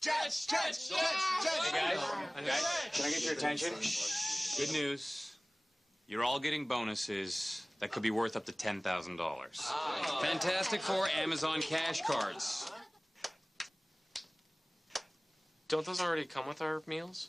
Jets, Jets, Jets, Jets. Guys, guys, can I get your attention? Good news. You're all getting bonuses that could be worth up to $10,000. Fantastic Four Amazon cash cards. Don't those already come with our meals?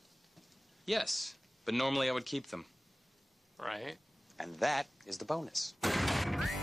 Yes, but normally I would keep them. Right. And that is the bonus.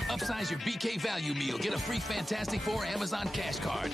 Upsize your BK value meal. Get a free Fantastic Four Amazon cash card.